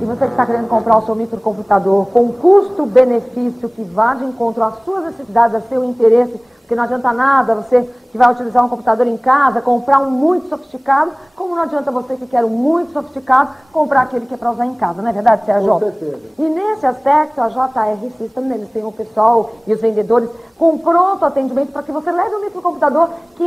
E você que está querendo comprar o seu microcomputador com custo-benefício que vá de encontro às suas necessidades, a seu interesse, porque não adianta nada você que vai utilizar um computador em casa, comprar um muito sofisticado, como não adianta você que quer um muito sofisticado, comprar aquele que é para usar em casa, não é verdade, Sérgio? Com certeza. E nesse aspecto, a JR System, eles têm o pessoal e os vendedores com pronto atendimento para que você leve o microcomputador que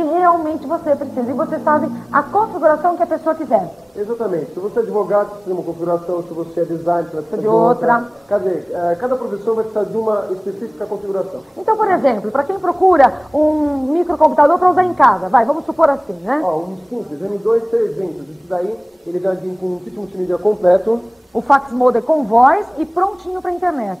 realmente você precisa. E vocês fazem a configuração que a pessoa quiser. Exatamente. Se você é advogado, você tem uma configuração. Se você é designer, você precisa de outra. Cadê? É, cada professor vai precisar de uma específica configuração. Então, por exemplo, para quem procura um microcomputador para usar em casa, vai, vamos supor assim, né? Ó, um simples, M2 300. Isso daí, ele vai vir com um kit multimídia completo. O fax modem com voz e prontinho para internet.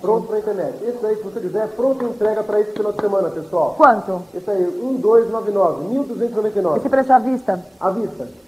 Pronto para internet. Esse aí, se você quiser, pronto entrega para esse final de semana, pessoal. Quanto? Esse aí, 1299, 1299. Esse preço à vista? À vista.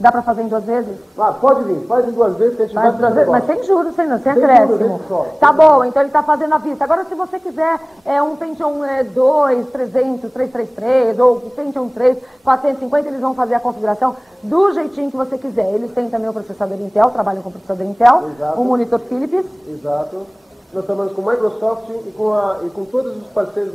Dá para fazer em duas vezes? Ah, pode vir, faz em duas vezes que a gente Faz vai duas vezes, mas sem juros, sem, sem Sem acréscimo. juros? Tá bom, então ele está fazendo à vista. Agora, se você quiser é, um Pentium é, 2, 300, 333, ou um Pentium 3, 450, eles vão fazer a configuração do jeitinho que você quiser. Eles têm também o processador Intel, trabalham com o processador Intel, Exato. o monitor Philips. Exato. Nós trabalhamos com Microsoft e com, a, e com todos os parceiros,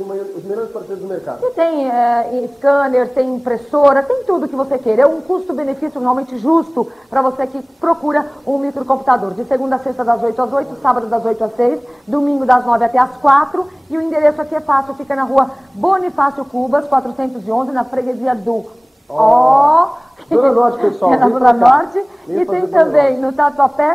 os melhores parceiros do mercado. E tem é, scanner, tem impressora, tem tudo que você queira. É um custo-benefício realmente justo para você que procura um microcomputador. De segunda a sexta, das 8 às 8, sábado das 8 às 6, domingo das 9 até às 4. E o endereço aqui é fácil, fica na rua Bonifácio Cubas, 411, na freguesia do Ó. Zona Norte, pessoal, É na Zona. Norte. E tem também no Tatuapé,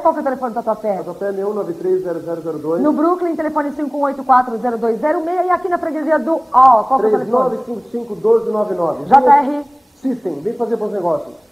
qual que é o telefone do Tatuapé? Café é 61930002. No Brooklyn, telefone 51840206 e aqui na freguesia do Ó. Qual que é o telefone? 3955-1299. JR. System, vem fazer bons negócios.